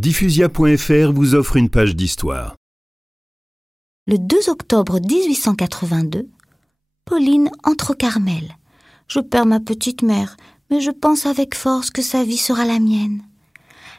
Diffusia.fr vous offre une page d'histoire. Le 2 octobre 1882, Pauline entre au Carmel. Je perds ma petite mère, mais je pense avec force que sa vie sera la mienne.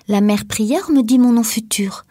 La mère prière me dit mon nom futur,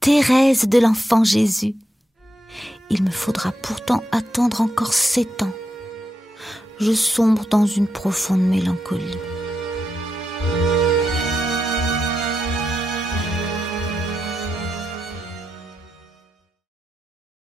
Thérèse de l'enfant Jésus. Il me faudra pourtant attendre encore sept ans. Je sombre dans une profonde mélancolie.